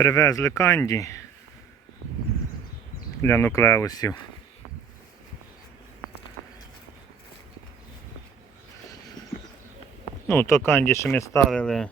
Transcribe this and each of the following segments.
Привезли канді для нуклеусів. Ну, то канді, що ми ставили,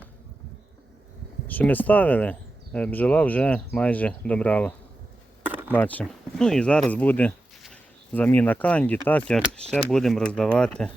що ми ставили, е, бджола вже майже добрала. Бачимо. Ну і зараз буде заміна канді, так як ще будемо роздавати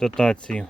дотацію.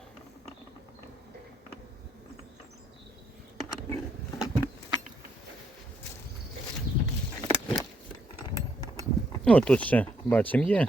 Ну, тут ще бачимо є.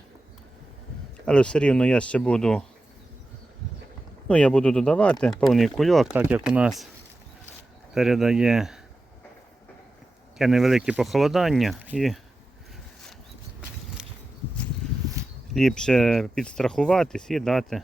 Але все рівно я ще буду. Ну, я буду додавати повний кульок, так як у нас передає таке невелике похолодання і ліпше підстрахуватись і дати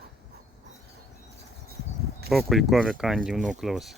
по кулькові канді в нуклеус.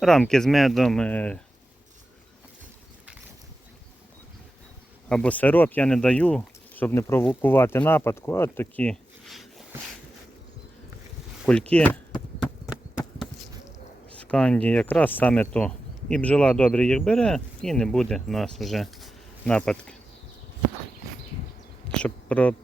Рамки з медом або сироп я не даю, щоб не провокувати нападку, а такі кульки сканді якраз саме то. І бджола добре їх бере і не буде у нас вже нападки. Щоб про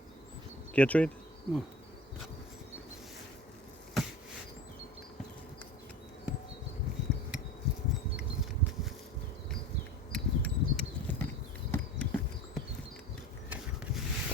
чуєте?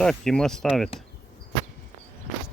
Так, йому ставити.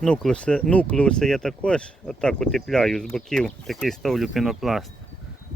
Нуклеуси, нуклеуси я також отак утепляю з боків, такий ставлю пінопласт,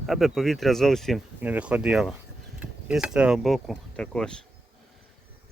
аби повітря зовсім не виходило. І з цього боку також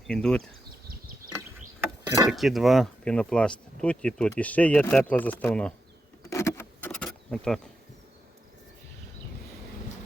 йдуть такі два пінопласти. Тут і тут. І ще є тепла заставна. Отак.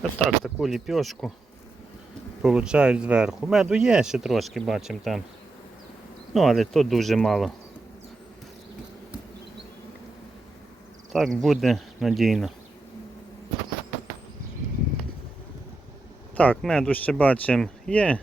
Отак, таку ліпьошку получають зверху. Меду є ще трошки, бачимо там. Ну, але то дуже мало. Так буде надійно. Так, меду ще бачимо є,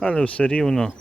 але все рівно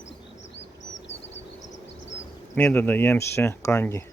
ми додаємо ще канді.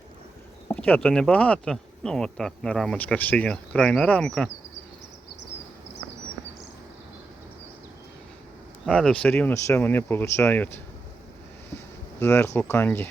Хоча то небагато, ну отак на рамочках ще є крайна рамка. Але все рівно ще вони получають зверху канді.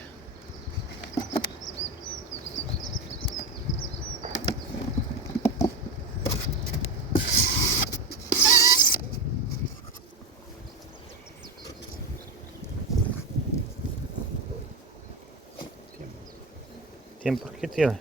Тим прокипіли.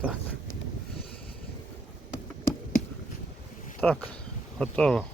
Так. Так, готово.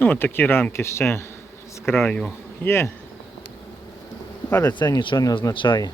Ну, от такі рамки ще з краю є, але це нічого не означає.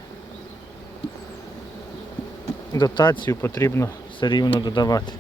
Дотацію потрібно все рівно додавати.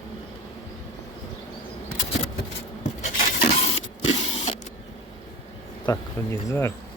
Так, тоді зверху.